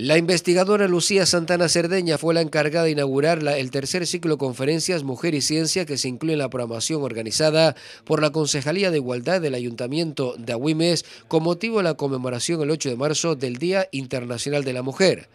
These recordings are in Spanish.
La investigadora Lucía Santana Cerdeña fue la encargada de inaugurar el tercer ciclo de conferencias Mujer y Ciencia que se incluye en la programación organizada por la Concejalía de Igualdad del Ayuntamiento de Agüimes con motivo de la conmemoración el 8 de marzo del Día Internacional de la Mujer.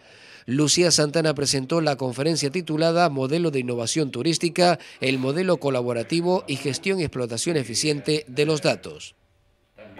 Lucía Santana presentó la conferencia titulada Modelo de Innovación Turística, el modelo colaborativo y gestión y explotación eficiente de los datos.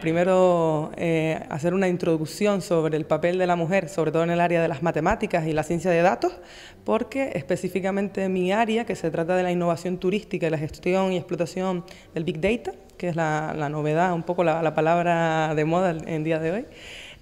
Primero, eh, hacer una introducción sobre el papel de la mujer, sobre todo en el área de las matemáticas y la ciencia de datos, porque específicamente mi área, que se trata de la innovación turística y la gestión y explotación del Big Data, que es la, novedad, un poco la, palabra de moda en día de hoy,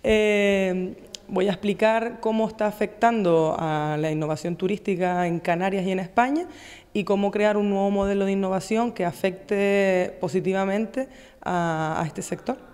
eh, voy a explicar cómo está afectando a la innovación turística en Canarias y en España y cómo crear un nuevo modelo de innovación que afecte positivamente a, este sector.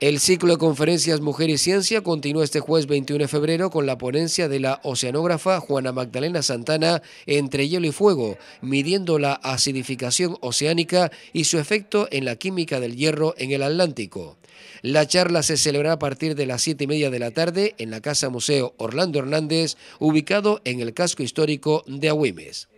El ciclo de conferencias Mujer y Ciencia continúa este jueves 21 de febrero con la ponencia de la oceanógrafa Juana Magdalena Santana entre hielo y fuego, midiendo la acidificación oceánica y su efecto en la química del hierro en el Atlántico. La charla se celebrará a partir de las siete y media de la tarde en la Casa Museo Orlando Hernández, ubicado en el casco histórico de Agüimes.